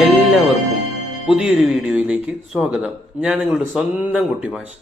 എല്ലാവർക്കും പുതിയൊരു വീഡിയോയിലേക്ക് സ്വാഗതം. ഞാൻ നിങ്ങളുടെ സ്വന്തം Kuttimash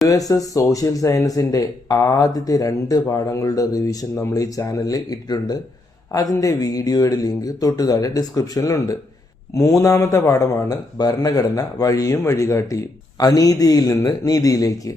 U S S social സയൻസിന്റെ ആദ്യത്തെ രണ്ട് പാഠങ്ങളുടെ റിവിഷൻ നമ്മൾ ഈ ചാനലിൽ ഇട്ടിട്ടുണ്ട്. അതിന്റെ വീഡിയോയുടെ ലിങ്ക് തൊട്ടു താഴെ ഡിസ്ക്രിപ്ഷനിലുണ്ട് മൂന്നാമത്തെ പാഠമാണ് ഭരണഘടന വഴിയും വഴികാട്ടിയും അനീതിയിൽ നിന്ന് നീതിയിലേക്ക്.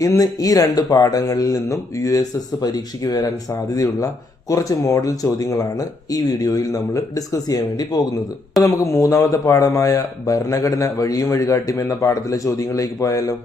ഇന്ന് ഈ രണ്ട് പാഠങ്ങളിൽ നിന്നും യു എസ് എസ് പരീക്ഷയ്ക്ക് വരാൻ സാധ്യതയുള്ള കുറച്ച് മോഡൽ ചോദ്യങ്ങളാണ് ഈ വീഡിയോയിൽ നമ്മൾ ഡിസ്കസ് ചെയ്യാൻ വേണ്ടി പോകുന്നത്. അപ്പോൾ നമുക്ക് മൂന്നാമത്തെ പാഠമായ ഭരണഘടന വഴിയും വഴികാട്ടിയും എന്ന പാഠത്തിലെ ചോദ്യങ്ങളിലേക്ക് പോയാലോ?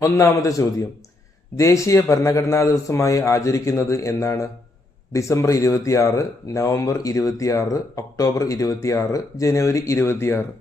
ഒന്നാമത്തെ ചോദ്യം. ദേശീയ ഭരണഘടനാ ദിവസമായി ആചരിക്കുന്നത് എന്നാണ്. ഡിസംബർ ഇരുപത്തിയാറ് നവംബർ ഇരുപത്തിയാറ് ഒക്ടോബർ ഇരുപത്തിയാറ് ജനുവരി ഇരുപത്തിയാറ്.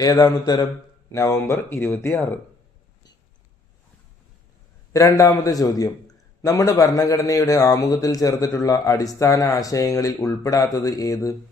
ഏതാണ് ഉത്തരം? നവംബർ ഇരുപത്തിയാറ്. രണ്ടാമത്തെ ചോദ്യം. നമ്മുടെ ഭരണഘടനയുടെ ആമുഖത്തിൽ ചേർത്തിട്ടുള്ള അടിസ്ഥാന ആശയങ്ങളിൽ ഉൾപ്പെടാത്തത് ഏത്?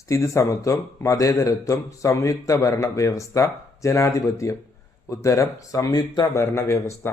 സ്ഥിതി സമത്വം മതേതരത്വം സംയുക്ത ഭരണ വ്യവസ്ഥ ജനാധിപത്യം. ഉത്തരം സംയുക്ത ഭരണ വ്യവസ്ഥ.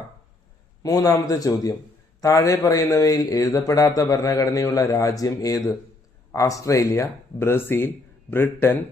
മൂന്നാമത്തെ ചോദ്യം. താഴെ പറയുന്നവയിൽ എഴുതപ്പെടാത്ത ഭരണഘടനയുള്ള രാജ്യം ഏത്? Australia Brazil Britain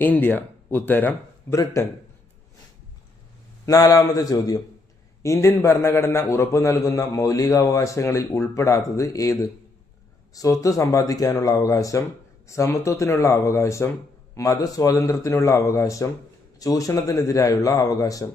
India. ഉത്തരം ബ്രിട്ടൻ. നാലാമത്തെ ചോദ്യം. ഇന്ത്യൻ ഭരണഘടന ഉറപ്പു നൽകുന്ന മൗലികാവകാശങ്ങളിൽ ഉൾപ്പെടാത്തത് ഏത്? സ്വത്ത് സമ്പാദിക്കാനുള്ള അവകാശം സമത്വത്തിനുള്ള അവകാശം മതസ്വാതന്ത്ര്യത്തിനുള്ള അവകാശം ചൂഷണത്തിനെതിരായുള്ള അവകാശം.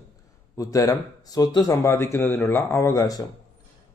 ഉത്തരം സ്വത്ത് സമ്പാദിക്കുന്നതിനുള്ള അവകാശം.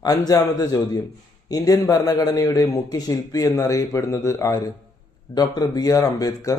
അഞ്ചാമത്തെ ചോദ്യം. ഇന്ത്യൻ ഭരണഘടനയുടെ മുഖ്യ ശില്പി എന്നറിയപ്പെടുന്നത് ആര്? Doctor B R Ambedkar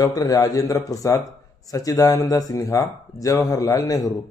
doctor Rajendra Prasad Sachchidananda Sinha Jawaharlal Nehru.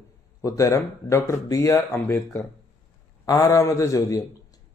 ഉത്തരം ഡോക്ടർ ബി ആർ അംബേദ്കർ. ആറാമത്തെ ചോദ്യം.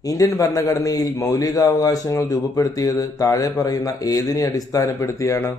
ഇന്ത്യൻ ഭരണഘടനയിൽ മൗലികാവകാശങ്ങൾ രൂപപ്പെടുത്തിയത് താഴെ പറയുന്ന ഏതിനെ അടിസ്ഥാനപ്പെടുത്തിയാണ്?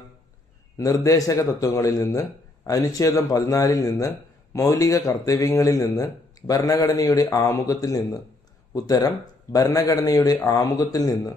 നിർദ്ദേശക തത്വങ്ങളിൽ നിന്ന് അനുച്ഛേദം പതിനാലിൽ നിന്ന് മൗലിക കർത്തവ്യങ്ങളിൽ നിന്ന് ഭരണഘടനയുടെ ആമുഖത്തിൽ നിന്ന്. ഉത്തരം ഭരണഘടനയുടെ ആമുഖത്തിൽ നിന്ന്.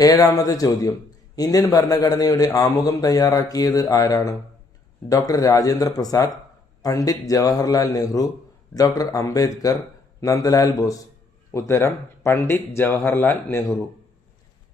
ഏഴാമത്തെ ചോദ്യം. ഇന്ത്യൻ ഭരണഘടനയുടെ ആമുഖം തയ്യാറാക്കിയത് ആരാണ്? Doctor Rajendra Prasad Pandit Jawaharlal Nehru doctor Ambedkar Nandalal Bose. ഉത്തരം പണ്ഡിറ്റ് ജവഹർലാൽ നെഹ്റു.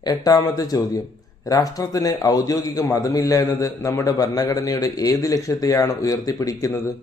എട്ടാമത്തെ ചോദ്യം. രാഷ്ട്രത്തിന് ഔദ്യോഗിക മതമില്ല എന്നത് നമ്മുടെ ഭരണഘടനയുടെ ഏത് ലക്ഷ്യത്തെയാണ് ഉയർത്തിപ്പിടിക്കുന്നത്?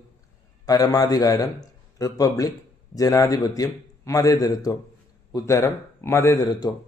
പരമാധികാരം റിപ്പബ്ലിക് ജനാധിപത്യം മതേതരത്വം. ഉത്തരം മതേതരത്വം.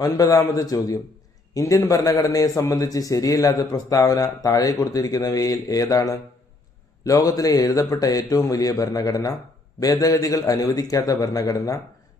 ഒൻപതാമത്തെ ചോദ്യം. ഇന്ത്യൻ ഭരണഘടനയെ സംബന്ധിച്ച് ശരിയല്ലാത്ത പ്രസ്താവന താഴെ കൊടുത്തിരിക്കുന്നവയിൽ ഏതാണ്? ലോകത്തിലെ എഴുതപ്പെട്ട ഏറ്റവും വലിയ ഭരണഘടന ഭേദഗതികൾ അനുവദിക്കാത്ത ഭരണഘടന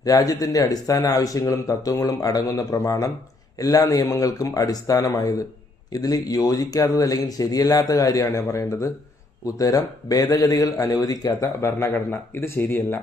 രാജ്യത്തിന്റെ അടിസ്ഥാന ആവശ്യങ്ങളും തത്വങ്ങളും അടങ്ങുന്ന പ്രമാണം എല്ലാ നിയമങ്ങൾക്കും അടിസ്ഥാനമായത്. ഇതിൽ യോജിക്കാത്തത് അല്ലെങ്കിൽ ശരിയല്ലാത്ത കാര്യമാണ് പറയേണ്ടത്. ഉത്തരം ഭേദഗതികൾ അനുവദിക്കാത്ത ഭരണഘടന. ഇത് ശരിയല്ല.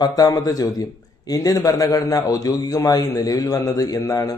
പത്താമത്തെ ചോദ്യം. ഇന്ത്യൻ ഭരണഘടന ഔദ്യോഗികമായി നിലവിൽ വന്നത് എന്നാണ്?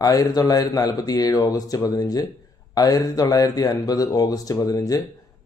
ആയിരത്തി തൊള്ളായിരത്തി നാൽപ്പത്തി ഏഴ് ഓഗസ്റ്റ് പതിനഞ്ച് ആയിരത്തി തൊള്ളായിരത്തി അൻപത് ഓഗസ്റ്റ് പതിനഞ്ച്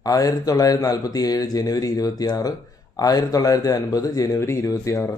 ആയിരത്തി തൊള്ളായിരത്തി നാൽപ്പത്തി ഏഴ് ജനുവരി ഇരുപത്തിയാറ് ആയിരത്തി തൊള്ളായിരത്തി അൻപത് ജനുവരി ഇരുപത്തിയാറ്.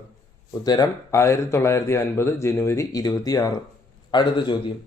ഉത്തരം ആയിരത്തി തൊള്ളായിരത്തി അൻപത് ജനുവരി ഇരുപത്തിയാറ്. അടുത്ത ചോദ്യം.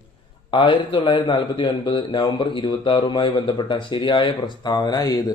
ആയിരത്തി തൊള്ളായിരത്തി നാൽപ്പത്തി ഒൻപത് നവംബർ ഇരുപത്തി ആറുമായി ബന്ധപ്പെട്ട ശരിയായ പ്രസ്താവന ഏത്?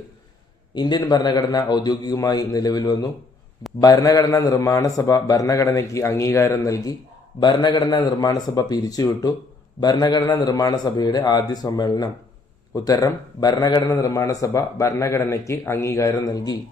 ഇന്ത്യൻ ഭരണഘടന ഔദ്യോഗികമായി നിലവിൽ വന്നു. ഭരണഘടനാ നിർമ്മാണ സഭ ഭരണഘടനയ്ക്ക് അംഗീകാരം നൽകി. ഭരണഘടനാ നിർമ്മാണ സഭ പിരിച്ചുവിട്ടു. ഭരണഘടനാ നിർമ്മാണ സഭയുടെ ആദ്യ സമ്മേളനം. ഉത്തരം ഭരണഘടനാ നിർമ്മാണ സഭ ഭരണഘടനയ്ക്ക് അംഗീകാരം നൽകി.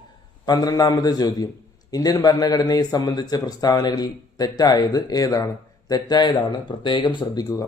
പന്ത്രണ്ടാമത് ചോദ്യം. ഇന്ത്യൻ ഭരണഘടനയെ സംബന്ധിച്ച പ്രസ്താവനകളിൽ തെറ്റായത് ഏതാണ്? തെറ്റായതാണ് പ്രത്യേകം ശ്രദ്ധിക്കുക.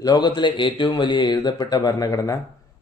ലോകത്തിലെ ഏറ്റവും വലിയ എഴുതപ്പെട്ട ഭരണഘടന.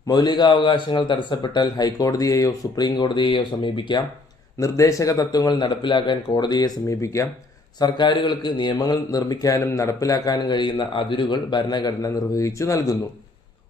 മൗലികാവകാശങ്ങൾ തടസ്സപ്പെട്ടാൽ ഹൈക്കോടതിയെയോ സുപ്രീം കോടതിയെയോ സമീപിക്കാം. നിർദ്ദേശക തത്വങ്ങൾ നടപ്പിലാക്കാൻ കോടതിയെ സമീപിക്കാം. സർക്കാരുകൾക്ക് നിയമങ്ങൾ നിർമ്മിക്കാനും നടപ്പിലാക്കാനും കഴിയുന്ന അതിരുകൾ ഭരണഘടന നിർവഹിച്ചു നൽകുന്നു.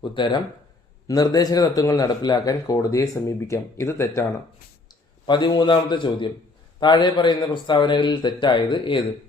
ഉത്തരം നിർദ്ദേശക തത്വങ്ങൾ നടപ്പിലാക്കാൻ കോടതിയെ സമീപിക്കാം. ഇത് തെറ്റാണ്. പതിമൂന്നാമത്തെ ചോദ്യം. താഴെ പറയുന്ന പ്രസ്താവനകളിൽ തെറ്റായത് ഏത്?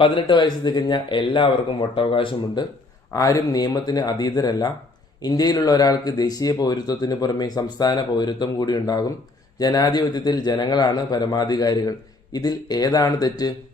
പതിനെട്ട് വയസ്സ് തികഞ്ഞ എല്ലാവർക്കും വോട്ടവകാശമുണ്ട്. ആരും നിയമത്തിന് അതീതരല്ല. ഇന്ത്യയിലുള്ള ഒരാൾക്ക് ദേശീയ പൗരത്വത്തിന് പുറമെ സംസ്ഥാന പൗരത്വം കൂടി ഉണ്ടാകും. ജനാധിപത്യത്തിൽ ജനങ്ങളാണ് പരമാധികാരികൾ. ഇതിൽ ഏതാണ് തെറ്റ്?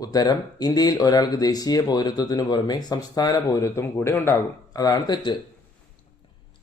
ഉത്തരം ഇന്ത്യയിൽ ഒരാൾക്ക് ദേശീയ പൗരത്വത്തിനു പുറമെ സംസ്ഥാന പൗരത്വം കൂടെ ഉണ്ടാകും. അതാണ് തെറ്റ്.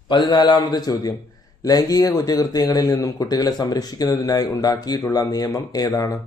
പതിനാലാമത്തെ ചോദ്യം. ലൈംഗിക കുറ്റകൃത്യങ്ങളിൽ നിന്നും കുട്ടികളെ സംരക്ഷിക്കുന്നതിനായി ഉണ്ടാക്കിയിട്ടുള്ള നിയമം ഏതാണ്?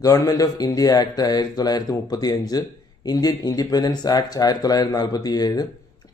ഗവൺമെന്റ് ഓഫ് ഇന്ത്യ ആക്ട് ആയിരത്തി തൊള്ളായിരത്തി മുപ്പത്തി അഞ്ച് ഇന്ത്യൻ ഇൻഡിപെൻഡൻസ് ആക്ട് ആയിരത്തി തൊള്ളായിരത്തി നാൽപ്പത്തി ഏഴ്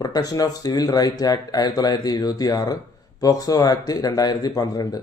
protection of civil right act ആയിരത്തി തൊള്ളായിരത്തി എഴുപത്തി ആറ് പോക്സോ ആക്ട് രണ്ടായിരത്തി പന്ത്രണ്ട്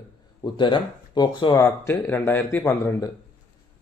ഉത്തരം പോക്സോ ആക്ട് രണ്ടായിരത്തി പന്ത്രണ്ട്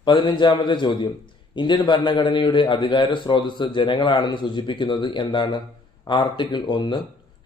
പതിനഞ്ചാമത്തെ ചോദ്യം. ഇന്ത്യൻ ഭരണഘടനയുടെ അധികാര സ്രോതസ് ജനങ്ങളാണെന്ന് സൂചിപ്പിക്കുന്നത് എന്താണ്? ആർട്ടിക്കിൾ ഒന്ന്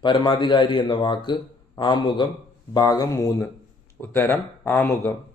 പരമാധികാരി എന്ന വാക്ക് ആമുഖം ഭാഗം മൂന്ന്. ഉത്തരം ആമുഖം.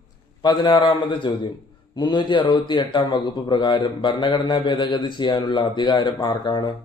പതിനാറാമത്തെ ചോദ്യം. മുന്നൂറ്റി അറുപത്തി എട്ടാം വകുപ്പ് പ്രകാരം ഭരണഘടനാ ഭേദഗതി ചെയ്യാനുള്ള അധികാരം ആർക്കാണ്?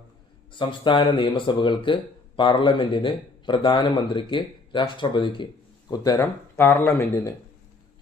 സംസ്ഥാന നിയമസഭകൾക്ക് പാർലമെന്റിന് പ്രധാനമന്ത്രിക്ക് രാഷ്ട്രപതിക്ക്. ഉത്തരം പാർലമെന്റിന്.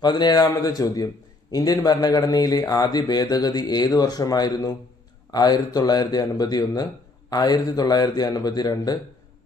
പതിനേഴാമത്തെ ചോദ്യം. ഇന്ത്യൻ ഭരണഘടനയിലെ ആദ്യ ഭേദഗതി ഏത് വർഷമായിരുന്നു? ആയിരത്തി തൊള്ളായിരത്തി അൻപത്തി ഒന്ന് ആയിരത്തി തൊള്ളായിരത്തി അൻപത്തി രണ്ട്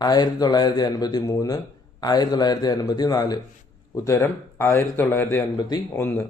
ആയിരത്തി തൊള്ളായിരത്തി അൻപത്തി മൂന്ന് ആയിരത്തി തൊള്ളായിരത്തി അൻപത്തി നാല് ഉത്തരം ആയിരത്തി തൊള്ളായിരത്തി അൻപത്തി ഒന്ന്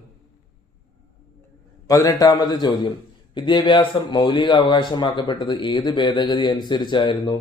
പതിനെട്ടാമത്തെ ചോദ്യം. വിദ്യാഭ്യാസം മൗലിക അവകാശമാക്കപ്പെട്ടത് ഏത് ഭേദഗതി അനുസരിച്ചായിരുന്നു?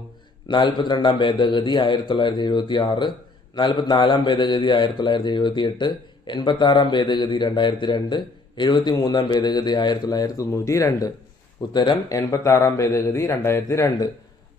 നാൽപ്പത്തിരണ്ടാം ഭേദഗതി ആയിരത്തി തൊള്ളായിരത്തി എഴുപത്തി ആറ് നാൽപ്പത്തിനാലാം ഭേദഗതി ആയിരത്തി തൊള്ളായിരത്തി എഴുപത്തി എട്ട് എൺപത്തി ആറാം ഭേദഗതി രണ്ടായിരത്തി രണ്ട് എഴുപത്തി മൂന്നാം ഭേദഗതി ആയിരത്തി തൊള്ളായിരത്തി തൊണ്ണൂറ്റി രണ്ട് ഉത്തരം എൺപത്തി ആറാം ഭേദഗതി രണ്ടായിരത്തി രണ്ട്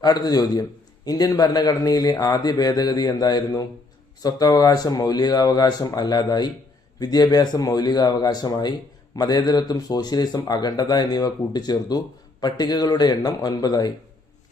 അടുത്ത ചോദ്യം. ഇന്ത്യൻ ഭരണഘടനയിലെ ആദ്യ ഭേദഗതി എന്തായിരുന്നു? സ്വത്തവകാശം മൗലികാവകാശം അല്ലാതായി വിദ്യാഭ്യാസം മൗലികാവകാശമായി മതേതരത്വം സോഷ്യലിസം അഖണ്ഡത എന്നിവ കൂട്ടിച്ചേർത്തു പട്ടികകളുടെ എണ്ണം ഒൻപതായി.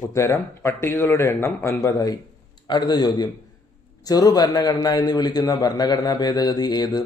ഉത്തരം പട്ടികകളുടെ എണ്ണം ഒൻപതായി. അടുത്ത ചോദ്യം. ചെറു ഭരണഘടന എന്ന് വിളിക്കുന്ന ഭരണഘടനാ ഭേദഗതി ഏത്?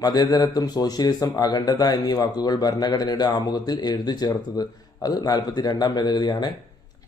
മതേതരത്വം സോഷ്യലിസം അഖണ്ഡത എന്നീ വാക്കുകൾ ഭരണഘടനയുടെ ആമുഖത്തിൽ എഴുതി ചേർത്തത്. അത് നാൽപ്പത്തി രണ്ടാം ഭേദഗതിയാണ്.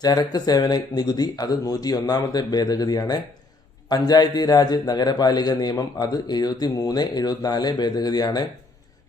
ചരക്ക് സേവന നികുതി അത് നൂറ്റി ഒന്നാമത്തെ ഭേദഗതിയാണ്. പഞ്ചായത്തി രാജ് നഗരപാലിക നിയമം അത് എഴുപത്തി മൂന്ന് എഴുപത്തിനാല് ഭേദഗതിയാണ്.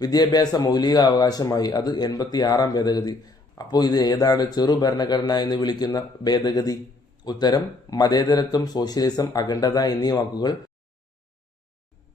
വിദ്യാഭ്യാസ മൗലിക അവകാശമായി അത് എൺപത്തി ആറാം ഭേദഗതി. അപ്പോൾ ഇത് ഏതാണ്? ചെറു ഭരണഘടന എന്ന് വിളിക്കുന്ന ഭേദഗതി? ഉത്തരം മതേതരത്വം സോഷ്യലിസം അഖണ്ഡത എന്നീ വാക്കുകൾ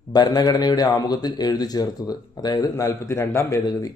ഭരണഘടനയുടെ ആമുഖത്തിൽ എഴുതി ചേർത്തത്. അതായത് നാൽപ്പത്തി രണ്ടാം ഭേദഗതി.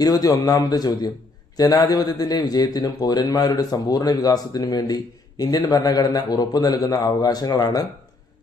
ഇരുപത്തി ഒന്നാമത്തെ ചോദ്യം. ജനാധിപത്യത്തിന്റെ വിജയത്തിനും പൗരന്മാരുടെ സമ്പൂർണ വികാസത്തിനും വേണ്ടി ഇന്ത്യൻ ഭരണഘടന ഉറപ്പു നൽകുന്ന അവകാശങ്ങളാണ്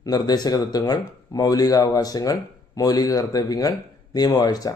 നിർദ്ദേശക തത്വങ്ങൾ മൗലിക അവകാശങ്ങൾ മൗലിക കർത്തവ്യങ്ങൾ നിയമവാഴ്ച.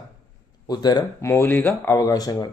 ഉത്തരം മൗലിക അവകാശങ്ങൾ.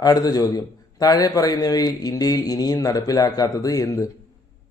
അടുത്ത ചോദ്യം. താഴെ പറയുന്നവയിൽ ഇന്ത്യയിൽ ഇനിയും നടപ്പിലാക്കാത്തത് എന്ത്?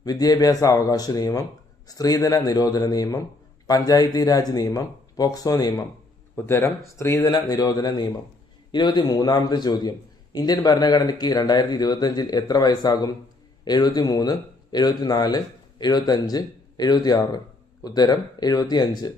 വിദ്യാഭ്യാസ അവകാശ നിയമം സ്ത്രീധന നിരോധന നിയമം പഞ്ചായത്തി രാജ് നിയമം പോക്സോ നിയമം. ഉത്തരം സ്ത്രീധന നിരോധന നിയമം. ഇരുപത്തി മൂന്നാമത്തെ ചോദ്യം. ഇന്ത്യൻ ഭരണഘടനയ്ക്ക് രണ്ടായിരത്തി ഇരുപത്തഞ്ചിൽ എത്ര വയസ്സാകും? എഴുപത്തി മൂന്ന് എഴുപത്തി നാല് എഴുപത്തി അഞ്ച് എഴുപത്തി ആറ് ഉത്തരം എഴുപത്തി അഞ്ച്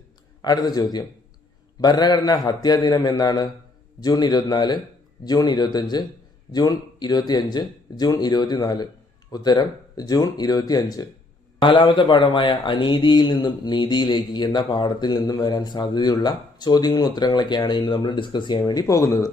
അടുത്ത ചോദ്യം. ഭരണഘടനാ ഹത്യാ ദിനം എന്നാണ്? ജൂൺ ഇരുപത്തിനാല് ജൂൺ ഇരുപത്തഞ്ച് ജൂൺ ഇരുപത്തിയഞ്ച് ജൂൺ ഇരുപത്തിനാല്. ഉത്തരം ജൂൺ ഇരുപത്തിയഞ്ച്. നാലാമത്തെ പാഠമായ അനീതിയിൽ നിന്നും നീതിയിലേക്ക് എന്ന പാഠത്തിൽ നിന്നും വരാൻ സാധ്യതയുള്ള ചോദ്യങ്ങളും ഉത്തരങ്ങളൊക്കെയാണ് ഇന്ന് നമ്മൾ ഡിസ്കസ് ചെയ്യാൻ വേണ്ടി പോകുന്നത്.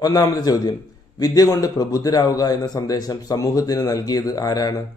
ഒന്നാമത്തെ ചോദ്യം വിദ്യ കൊണ്ട് പ്രബുദ്ധരാവുക എന്ന സന്ദേശം സമൂഹത്തിന് നൽകിയത് ആരാണ്?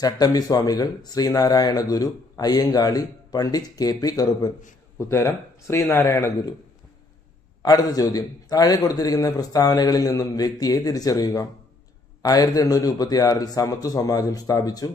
Chattampi Swamikal Sree Narayana Guru Ayyankali Pandit K P Karuppan. ഉത്തരം ശ്രീനാരായണ ഗുരു അടുത്ത ചോദ്യം. താഴെ കൊടുത്തിരിക്കുന്ന പ്രസ്താവനകളിൽ നിന്നും വ്യക്തിയെ തിരിച്ചറിയുക. ആയിരത്തി എണ്ണൂറ്റി മുപ്പത്തി ആറിൽ സമത്വ സമാജം സ്ഥാപിച്ചു.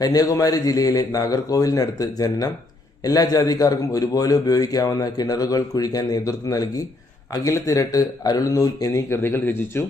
കന്യാകുമാരി ജില്ലയിലെ നാഗർകോവിലിനടുത്ത് ജനനം. എല്ലാ ജാതിക്കാർക്കും ഒരുപോലെ ഉപയോഗിക്കാവുന്ന കിണറുകൾ കുഴിക്കാൻ നേതൃത്വം നൽകി. അഖില തിരട്ട് അരുൾനൂൽ എന്നീ കൃതികൾ രചിച്ചു.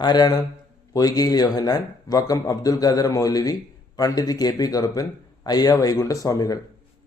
ആരാണ്? പൊയ്കയിൽ യോഹന്നാൻ വക്കം അബ്ദുൽ ഖാദർ മൗലവി പണ്ഡിറ്റ് കെ പി കറുപ്പൻ അയ്യ വൈകുണ്ഠ സ്വാമികൾ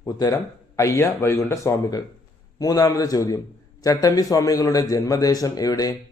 ഉത്തരം അയ്യ വൈകുണ്ഠ സ്വാമികൾ മൂന്നാമത്തെ ചോദ്യം. ചട്ടമ്പി സ്വാമികളുടെ ജന്മദേശം എവിടെ?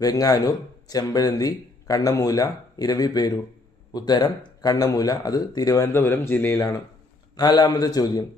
വെങ്ങാനൂർ ചെമ്പഴന്തി കണ്ണമൂല ഇരവിപേരൂർ. ഉത്തരം കണ്ണമൂല. അത് തിരുവനന്തപുരം ജില്ലയിലാണ്. നാലാമത്തെ ചോദ്യം.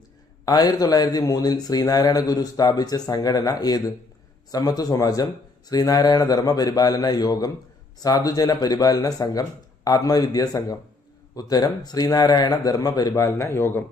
ആയിരത്തി തൊള്ളായിരത്തി മൂന്നിൽ ശ്രീനാരായണ ഗുരു സ്ഥാപിച്ച സംഘടന ഏത്? സമത്വ സമാജം ശ്രീനാരായണ ധർമ്മ പരിപാലന യോഗം സാധുജന പരിപാലന സംഘം ആത്മവിദ്യാ സംഘം. ഉത്തരം ശ്രീനാരായണ ധർമ്മ പരിപാലന യോഗം.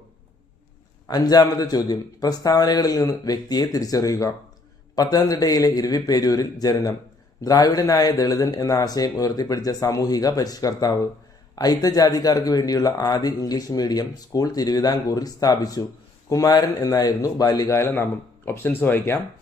അഞ്ചാമത്തെ ചോദ്യം. പ്രസ്താവനകളിൽ നിന്ന് വ്യക്തിയെ തിരിച്ചറിയുക. പത്തനംതിട്ടയിലെ ഇരുവിപ്പേരൂരിൽ ജനനം. ദ്രാവിഡനായ ദളിതൻ എന്ന ആശയം ഉയർത്തിപ്പിടിച്ച സാമൂഹിക പരിഷ്കർത്താവ്. അയിത്തജാതിക്കാർക്ക് വേണ്ടിയുള്ള ആദ്യ ഇംഗ്ലീഷ് മീഡിയം സ്കൂൾ തിരുവിതാംകൂറിൽ സ്ഥാപിച്ചു. കുമാരൻ എന്നായിരുന്നു ബാല്യകാല നാമം. ഓപ്ഷൻസ് വായിക്കാം.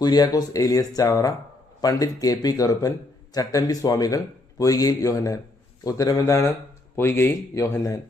Kuriakose Elias Chavara Pandit K P Karuppan Chattampi Swamikal Poikayil Yohannan. ഉത്തരം എന്താണ്? പൊയ്കയിൽ യോഹന്നാൻ.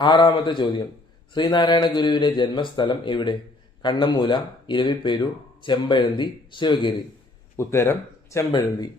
ആറാമത്തെ ചോദ്യം. ശ്രീനാരായണ ഗുരുവിന്റെ ജന്മസ്ഥലം എവിടെ? കണ്ണമൂല ഇരവിപ്പേരൂർ ചെമ്പഴന്തി ശിവഗിരി. ഉത്തരം ചെമ്പഴന്തി.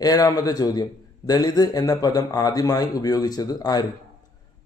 ഏഴാമത്തെ ചോദ്യം. ദളിത് എന്ന പദം ആദ്യമായി ഉപയോഗിച്ചത് ആര്?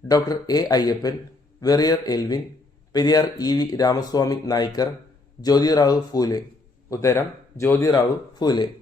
Doctor A. Ayyappan Verrier Elwin Periyar E. V. Ramasamy Naicker Jyotirao Phule. ഉത്തരം ജ്യോതിറാവു ഫൂലെ.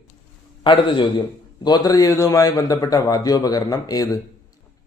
അടുത്ത ചോദ്യം. ഗോത്രജീവിതവുമായി ബന്ധപ്പെട്ട വാദ്യോപകരണം ഏത്?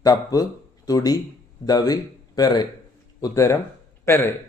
തപ്പ് തുടി ദവിൽ പെറെ. ഉത്തരം പെറെ.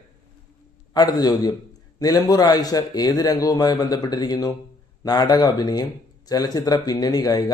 അടുത്ത ചോദ്യം. നിലമ്പൂർ ആയിഷ ഏത് രംഗവുമായി ബന്ധപ്പെട്ടിരിക്കുന്നു? നാടക അഭിനയം ചലച്ചിത്ര പിന്നണി ഗായിക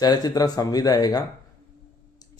ചലച്ചിത്ര സംവിധായക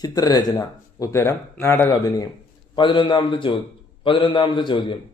ചിത്രരചന. ഉത്തരം നാടക അഭിനയം. പതിനൊന്നാമത് ചോദ്യം. പതിനൊന്നാമത് ചോദ്യം.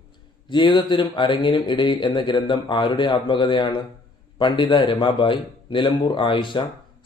ജീവിതത്തിനും അരങ്ങിനും ഇടയിൽ എന്ന ഗ്രന്ഥം ആരുടെ ആത്മകഥയാണ്? പണ്ഡിത രമാബായി നിലമ്പൂർ ആയിഷ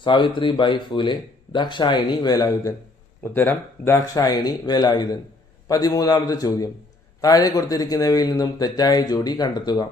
സാവിത്രി ബായി ഫൂലെ ദാക്ഷായണി വേലായുധൻ. ഉത്തരം ദാക്ഷായണി വേലായുധൻ. പതിമൂന്നാമത്തെ ചോദ്യം. താഴെ കൊടുത്തിരിക്കുന്നവയിൽ നിന്നും തെറ്റായ ജോഡി കണ്ടെത്തുക.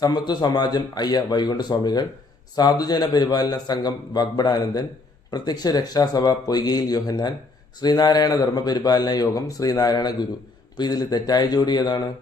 സമത്വ സമാജം അയ്യ വൈകുണ്ഠ സ്വാമികൾ സാധുജന പരിപാലന സംഘം വാഗ്ബടാനന്ദൻ പ്രത്യക്ഷ രക്ഷാസഭ പൊയ്കയിൽ യോഹന്നാൻ ശ്രീനാരായണ ധർമ്മ പരിപാലന യോഗം ശ്രീനാരായണ ഗുരു. അപ്പൊ ഇതിൽ തെറ്റായ ജോഡി ഏതാണ്?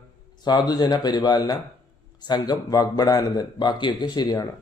സാധുജന പരിപാലന സംഘം വാഗ്ബടാനന്ദൻ ബാക്കിയൊക്കെ ശരിയാണ്.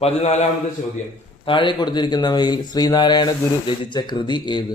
പതിനാലാമത്തെ ചോദ്യം. താഴെ കൊടുത്തിരിക്കുന്നവയിൽ ശ്രീനാരായണ ഗുരു രചിച്ച കൃതി ഏത്?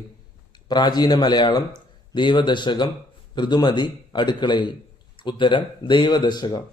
പ്രാചീന മലയാളം ദൈവദശകം ഋതുമതി അടുക്കളയിൽ. ഉത്തരം ദൈവദശകം.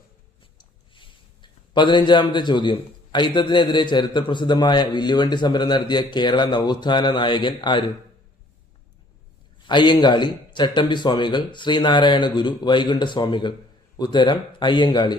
പതിനഞ്ചാമത്തെ ചോദ്യം. ഐത്തത്തിനെതിരെ ചരിത്രപ്രസിദ്ധമായ വില്ലുവണ്ടി സമരം നടത്തിയ കേരള നവോത്ഥാന നായകൻ ആര്? അയ്യങ്കാളി ചട്ടമ്പി സ്വാമികൾ ശ്രീനാരായണ ഗുരു വൈകുണ്ഠ സ്വാമികൾ ഉത്തരം അയ്യങ്കാളി.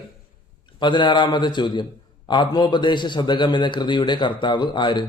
പതിനാറാമത്തെ ചോദ്യം. ആത്മോപദേശ ശതകം എന്ന കൃതിയുടെ കർത്താവ് ആര്?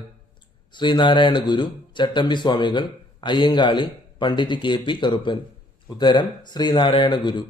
Sree Narayana Guru Chattampi Swamikal Ayyankali Pandit K P Karuppan. ഉത്തരം ശ്രീനാരായണ ഗുരു.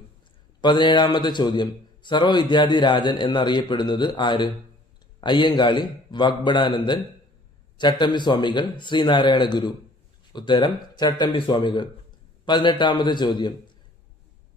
പതിനേഴാമത്തെ ചോദ്യം. സർവവിദ്യാധി രാജൻ എന്നറിയപ്പെടുന്നത് ആര്? അയ്യങ്കാളി വാഗ്ബടാനന്ദൻ ചട്ടമ്പി സ്വാമികൾ ശ്രീനാരായണ ഗുരു. ഉത്തരം ചട്ടമ്പി സ്വാമികൾ. പതിനെട്ടാമത്തെ ചോദ്യം.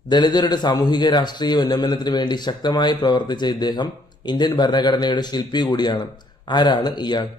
ദളിതരുടെ സാമൂഹിക രാഷ്ട്രീയ ഉന്നമനത്തിന് വേണ്ടി ശക്തമായി പ്രവർത്തിച്ച ഇദ്ദേഹം ഇന്ത്യൻ ഭരണഘടനയുടെ ശില്പി കൂടിയാണ്. ആരാണ് ഇയാൾ?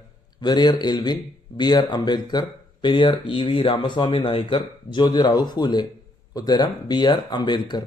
Verrier Elwin B R Ambedkar Periyar E V Ramasamy Naicker Jyotirao Phule. ഉത്തരം ബി ആർ അംബേദ്കർ.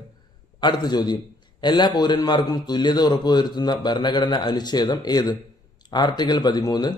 അടുത്ത ചോദ്യം. എല്ലാ പൗരന്മാർക്കും തുല്യത ഉറപ്പുവരുത്തുന്ന ഭരണഘടന അനുച്ഛേദം ഏത്? ആർട്ടിക്കിൾ പതിമൂന്ന്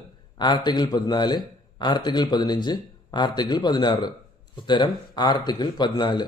ആർട്ടിക്കിൾ പതിനാല് ആർട്ടിക്കിൾ പതിനഞ്ച് ആർട്ടിക്കിൾ പതിനാറ്. ഉത്തരം ആർട്ടിക്കിൾ പതിനാല്.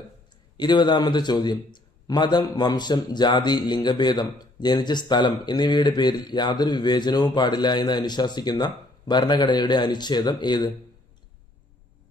ഇരുപതാമത്തെ ചോദ്യം. മതം വംശം ജാതി ലിംഗഭേദം ജനിച്ച സ്ഥലം എന്നിവയുടെ പേരിൽ യാതൊരു വിവേചനവും പാടില്ല എന്ന് അനുശാസിക്കുന്ന ഭരണഘടനയുടെ അനുച്ഛേദം ഏത്?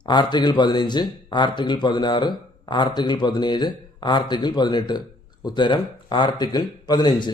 ആർട്ടിക്കിൾ പതിനഞ്ച് ആർട്ടിക്കിൾ പതിനാറ് ആർട്ടിക്കിൾ പതിനേഴ് ആർട്ടിക്കിൾ പതിനെട്ട്. ഉത്തരം ആർട്ടിക്കിൾ പതിനഞ്ച്.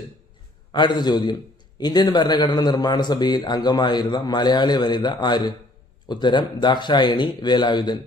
അടുത്ത ചോദ്യം. ഇന്ത്യൻ ഭരണഘടന നിർമ്മാണ സഭയിൽ അംഗമായിരുന്ന മലയാളി വനിത ആര്? ഉത്തരം ദാക്ഷായണി വേലായുധൻ.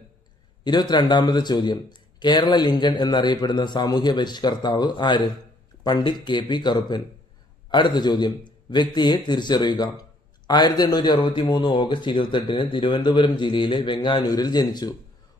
ഇരുപത്തിരണ്ടാമത്തെ ചോദ്യം. കേരള ലിങ്കൺ എന്നറിയപ്പെടുന്ന സാമൂഹ്യ പരിഷ്കർത്താവ് ആര്? Pandit K P Karuppan. അടുത്ത ചോദ്യം. വ്യക്തിയെ തിരിച്ചറിയുക. ആയിരത്തി എണ്ണൂറ്റി അറുപത്തി മൂന്ന് ഓഗസ്റ്റ് ഇരുപത്തെട്ടിന് തിരുവനന്തപുരം ജില്ലയിലെ വെങ്ങാനൂരിൽ ജനിച്ചു.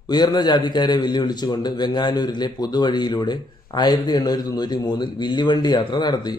ഉയർന്ന ജാതിക്കാരെ വെല്ലുവിളിച്ചുകൊണ്ട് വെങ്ങാനൂരിലെ പൊതുവഴിയിലൂടെ ആയിരത്തി എണ്ണൂറ്റി തൊണ്ണൂറ്റി മൂന്നിൽ വില്ലുവണ്ടി യാത്ര നടത്തി.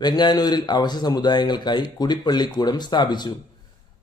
വെങ്ങാനൂരിൽ അവശ സമുദായങ്ങൾക്കായി കുടിപ്പള്ളിക്കൂടം സ്ഥാപിച്ചു.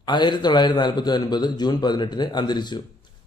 ആയിരത്തി തൊള്ളായിരത്തി നാൽപ്പത്തി ഒൻപത് ജൂൺ പതിനെട്ടിന് അന്തരിച്ചു.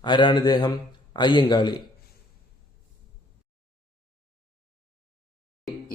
ആരാണ് ഇദ്ദേഹം? അയ്യങ്കാളി.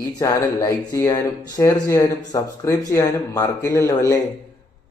ഈ ചാനൽ ലൈക്ക് ചെയ്യാനും ഷെയർ ചെയ്യാനും സബ്സ്ക്രൈബ് ചെയ്യാനും മറക്കില്ലല്ലോ അല്ലേ?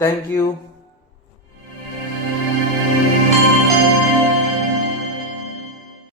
താങ്ക്